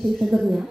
青春这么样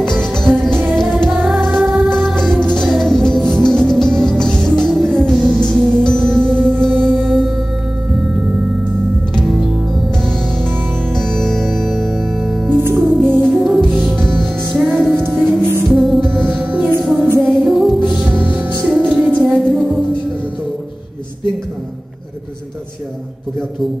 reprezentacja powiatu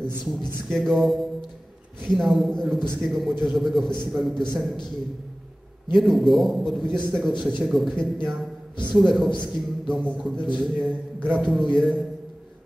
e, słubickiego. Finał Lubuskiego Młodzieżowego Festiwalu Piosenki niedługo, bo 23 kwietnia w Sulechowskim Domu Kultury. Gratuluję,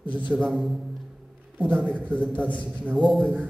życzę Wam udanych prezentacji finałowych,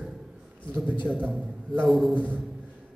zdobycia tam laurów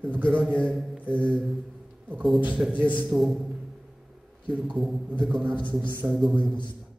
w gronie y, około 40 kilku wykonawców z całego województwa.